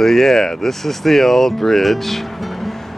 So yeah, this is the old bridge.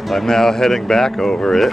I'm now heading back over it.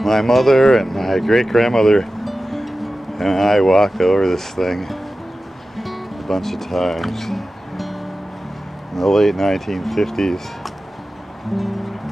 My mother and my great-grandmother and I walked over this thing a bunch of times in the late 1950s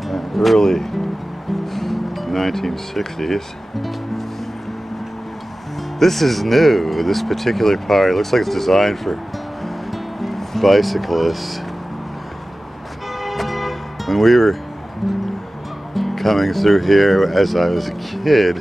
and early 1960s. This is new, this particular part. It looks like it's designed for bicyclists. When we were coming through here as I was a kid,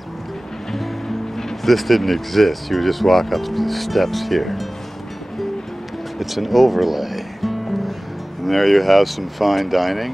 this didn't exist. You would just walk up the steps here. It's an overlay. And there you have some fine dining.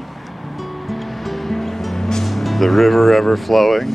The river ever flowing.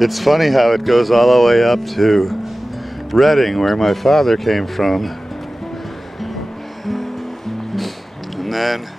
It's funny how it goes all the way up to Reading, where my father came from. Then,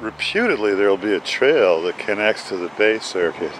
reputedly, there will be a trail that connects to the Bay Circuit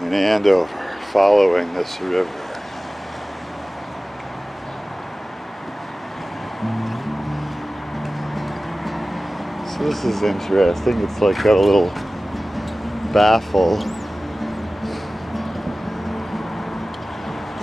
in Andover following this river. So this is interesting. It's like got a little baffle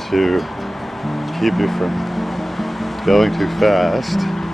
to keep you from going too fast.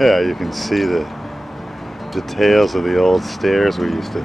Yeah, you can see the details of the old stairs we used to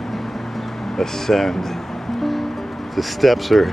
ascend. The steps are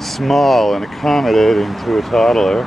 small and accommodating to a toddler.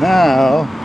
Now,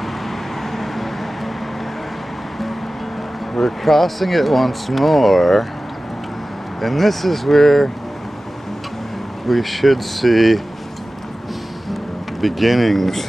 we're crossing it once more, and this is where we should see beginnings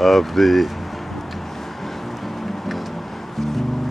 of the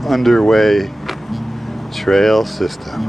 underway trail system.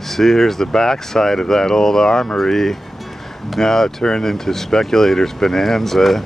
See, here's the backside of that old armory, now turned into Speculator's Bonanza.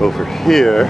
Over here,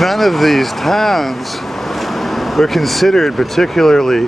none of these towns were considered particularly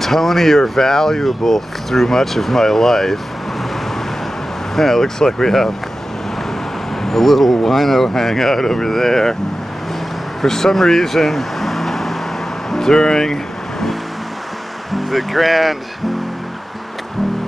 tony or valuable through much of my life. Yeah, it looks like we have a little wino hangout over there. For some reason, during the grand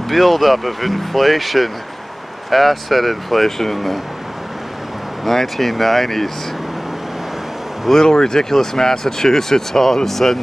buildup of inflation, asset inflation in the 1990s, little ridiculous Massachusetts all of a sudden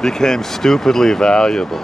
became stupidly valuable.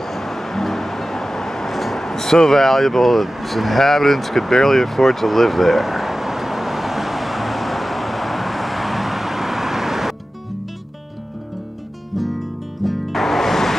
So valuable that its inhabitants could barely afford to live there.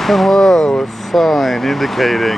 Hello, a sign indicating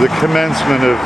the commencement of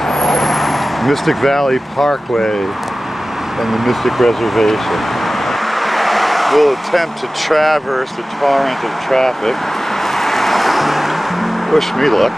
Mystic Valley Parkway and the Mystic Reservation. We'll attempt to traverse the torrent of traffic. Wish me luck.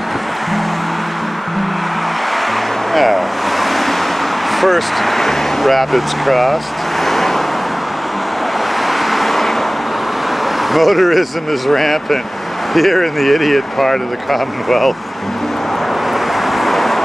First rapids crossed. Motorism is rampant here in the idiot part of the Commonwealth.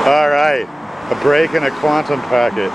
All right, a break in a quantum packet.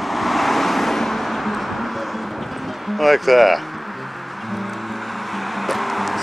Like that.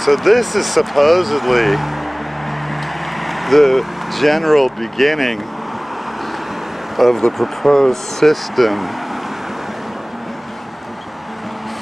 So this is supposedly the general beginning of the proposed system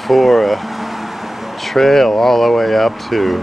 for a trail all the way up to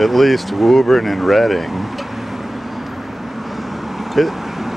at least Woburn and Reading.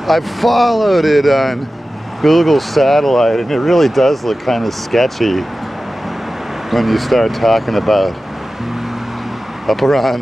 I followed it on Google Satellite and it really does look kind of sketchy when you start talking about up around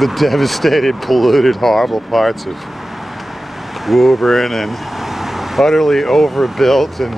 the devastated, polluted, horrible parts of Woburn and utterly overbuilt and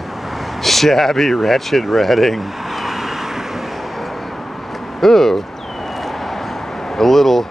shabby, wretched Reading. Ooh, a little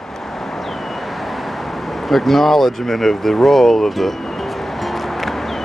acknowledgement of the role of the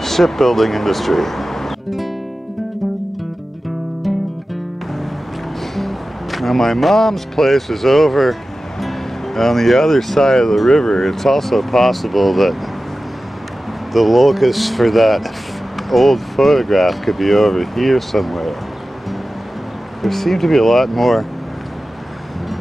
shipbuilding industry. Now my mom's place is over on the other side of the river. It's also possible that the locus for that old photograph could be over here somewhere. There seem to be a lot more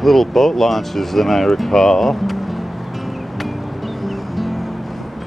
little boat launches than I recall.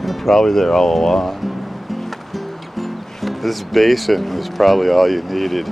They're probably there all along. This basin was probably all you needed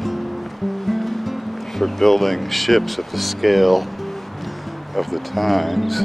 for building ships at the scale of the times.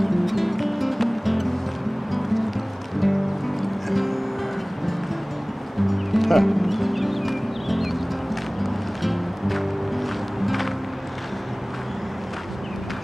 Huh.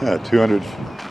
Yeah, 200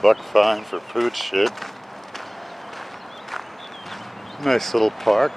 buck fine for pooch shit. Nice little park.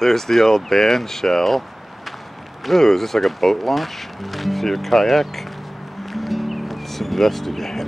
There's the old band shell. Ooh, is this like a boat launch for your kayak? Let's investigate.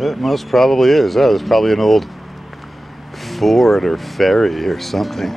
It most probably is. That was probably an old ford or ferry or something.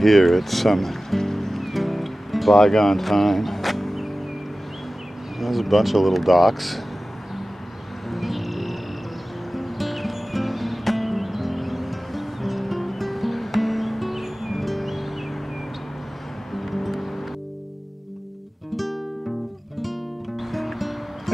Here at some bygone time. There's a bunch of little docks.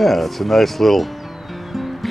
Yeah, it's a nice little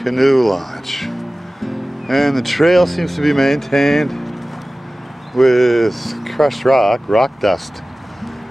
canoe launch. And the trail seems to be maintained with crushed rock, rock dust,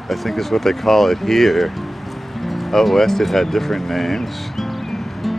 I think is what they call it here. Out west it had different names.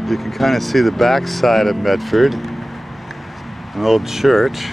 You can kind of see the backside of Medford, an old church.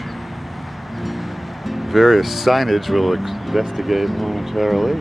Various signage we'll investigate momentarily.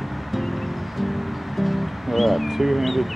Ah, two-handed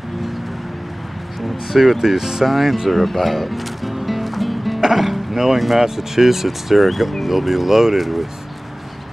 contact. Let's see what these signs are about. Knowing Massachusetts, they'll be loaded with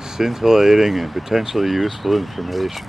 scintillating and potentially useful information.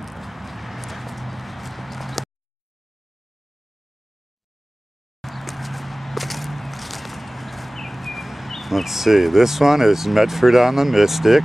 Let's see, this one is Medford on the Mystic.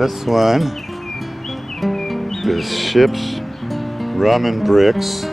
This one is ships, rum and bricks.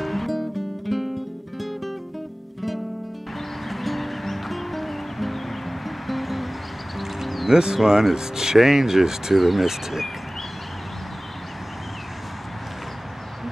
This one is changes to the Mystic.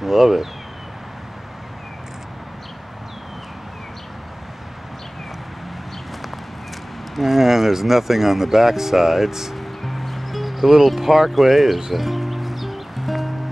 Love it. And there's nothing on the back sides. The little parkway is a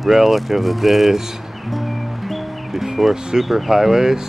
relic of the days before superhighways.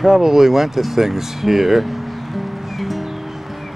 Probably went to things here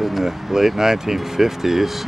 in the late 1950s.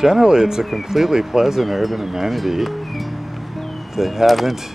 Generally, it's a completely pleasant urban amenity. They haven't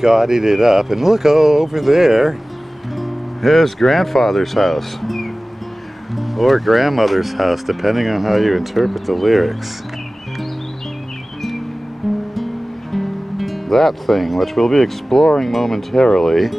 gaudied it up. And look over there, there's grandfather's house. Or grandmother's house, depending on how you interpret the lyrics. That thing, which we'll be exploring momentarily,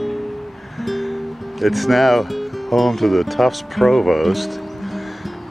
it's now home to the Tufts Provost,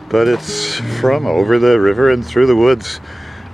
but it's from over the river and through the woods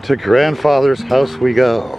to grandfather's house we go.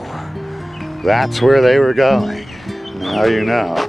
That's where they were going. Now you know.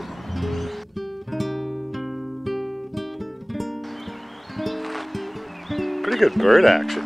Bird action.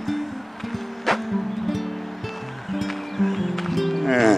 Yeah.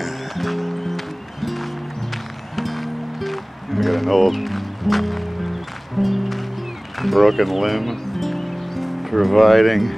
We got an old broken limb providing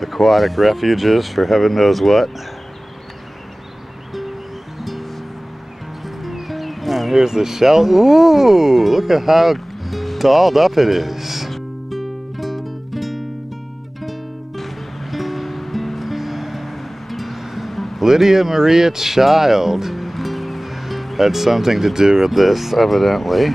aquatic refuges for heaven knows what. And here's the shell. Ooh, look at how dolled up it is. Lydia Maria Child had something to do with this, evidently.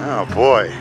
Oh boy,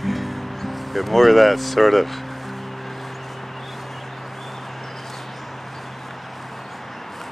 get more of that sort of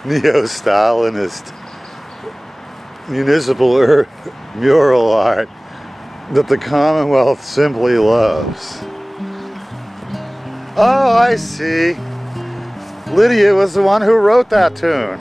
neo-Stalinist municipal er, mural art that the Commonwealth simply loves. Oh, I see. Lydia was the one who wrote that tune.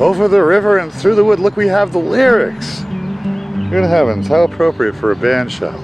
Over the river and through the wood. Look, we have the lyrics. Good heavens, how appropriate for a band shell.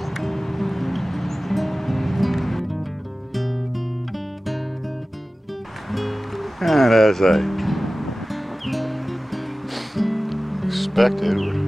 And as I expected,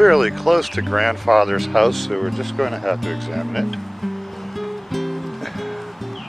fairly close to grandfather's house, so we're just going to have to examine it.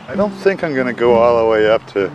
I don't think I'm going to go all the way up to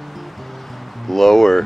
lower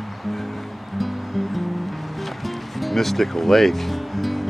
Mystic Lake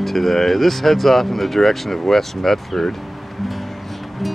today. This heads off in the direction of West Medford.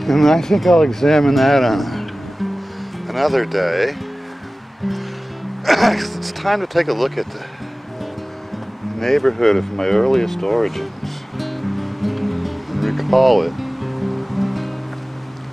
And I think I'll examine that on another day. it's time to take a look at the neighborhood of my earliest origins and recall it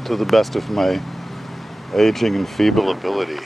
to the best of my aging and feeble ability.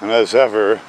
And as ever,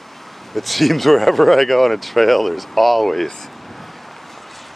it seems wherever I go on a trail, there's always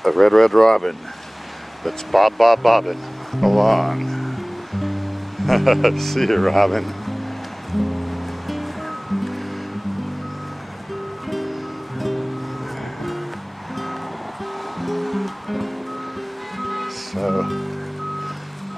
a red, red robin that's bob, bob, bobbing along. See you, Robin.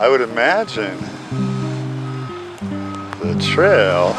I would imagine the trail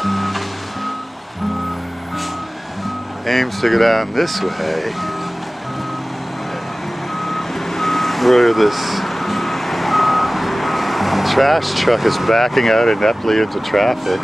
aims to go down this way where this trash truck is backing out ineptly into traffic.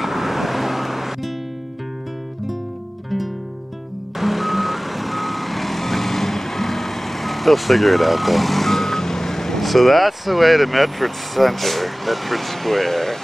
They'll figure it out though. So that's the way to Medford Center, Medford Square.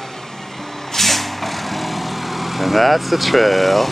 And that's the trail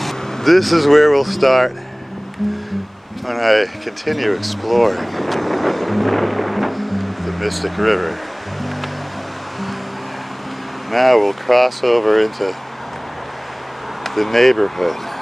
this is where we'll start when I continue exploring the Mystic River. Now we'll cross over into the neighborhood.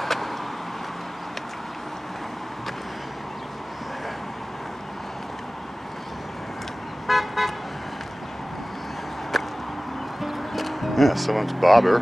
Yeah, someone's bobber.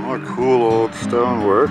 More cool old stonework.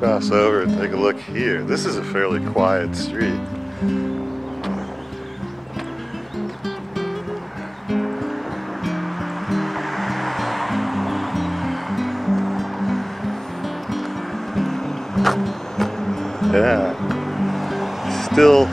Cross over and take a look here. This is a fairly quiet street. Yeah, still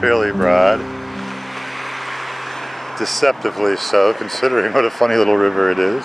fairly broad deceptively so, considering what a funny little river it is.